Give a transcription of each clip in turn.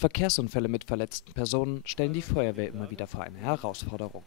Verkehrsunfälle mit verletzten Personen stellen die Feuerwehr immer wieder vor eine Herausforderung.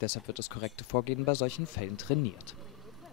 Deshalb wird das korrekte Vorgehen bei solchen Fällen trainiert.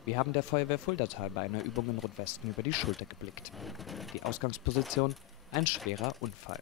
Wir haben der Feuerwehr Fuldatal bei einer Übung in Rotwesten über die Schulter geblickt. Die Ausgangsposition ein schwerer Unfall.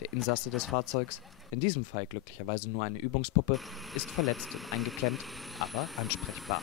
Der Insasse des Fahrzeugs, in diesem Fall glücklicherweise nur eine Übungspuppe, ist verletzt und eingeklemmt, aber ansprechbar.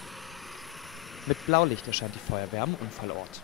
Mit Blaulicht erscheint die Feuerwehr am Unfallort.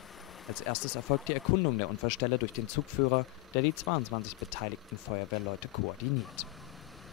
Als erstes erfolgt die Erkundung der Unfallstelle durch den Zugführer, der die 22 beteiligten Feuerwehrleute koordiniert.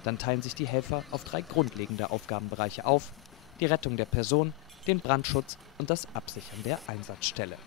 Dann teilen sich die Helfer auf drei grundlegende Aufgabenbereiche auf: die Rettung der Person, den Brandschutz und das Absichern der Einsatzstelle.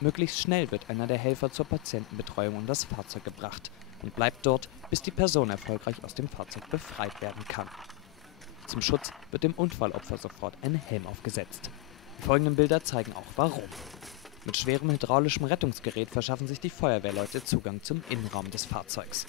Möglichst schnell wird einer der Helfer zur Patientenbetreuung und das Fahrzeug gebracht und bleibt dort, bis die Person erfolgreich aus dem Fahrzeug befreit werden kann. Zum Schutz wird dem Unfallopfer sofort ein Helm aufgesetzt. Die folgenden Bilder zeigen auch warum. Mit schwerem hydraulischem Rettungsgerät verschaffen sich die Feuerwehrleute Zugang zum Innenraum des Fahrzeugs.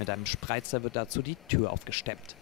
Mit einem Spreizer wird dazu die Tür aufgestemmt.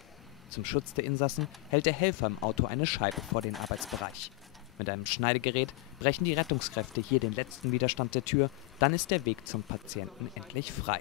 Zum Schutz der Insassen hält der Helfer im Auto eine Scheibe vor den Arbeitsbereich. Mit einem Schneidegerät brechen die Rettungskräfte hier den letzten Widerstand der Tür, dann ist der Weg zum Patienten endlich frei.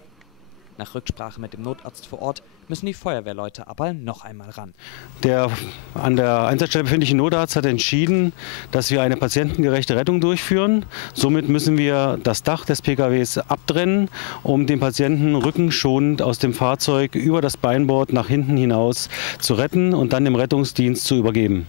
Nach Rücksprache mit dem Notarzt vor Ort müssen die Feuerwehrleute aber noch einmal ran. Der an der Einsatzstelle befindliche Notarzt hat entschieden, dass wir eine patientengerechte Rettung durchführen. Somit müssen wir das Dach des PKWs abtrennen, um den Patienten rückenschonend aus dem Fahrzeug über das Beinbord nach hinten hinaus zu retten und dann dem Rettungsdienst zu übergeben.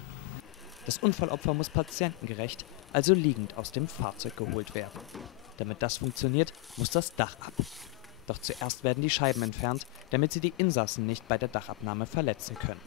Das Unfallopfer muss patientengerecht, also liegend aus dem Fahrzeug geholt werden. Damit das funktioniert, muss das Dach ab. Doch zuerst werden die Scheiben entfernt, damit sie die Insassen nicht bei der Dachabnahme verletzen können.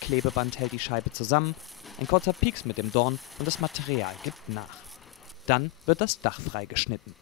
Klebeband hält die Scheibe zusammen, ein kurzer Pieks mit dem Dorn und das Material gibt nach. Dann wird das Dach freigeschnitten.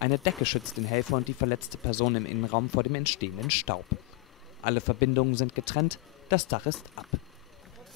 Eine Decke schützt den Helfer und die verletzte Person im Innenraum vor dem entstehenden Staub. Alle Verbindungen sind getrennt, das Dach ist ab.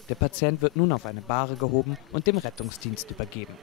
Der Patient wird nun auf eine Bahre gehoben und dem Rettungsdienst übergeben.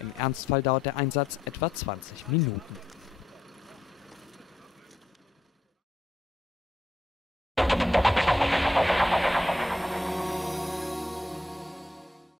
Im Ernstfall dauert der Einsatz etwa 20 Minuten.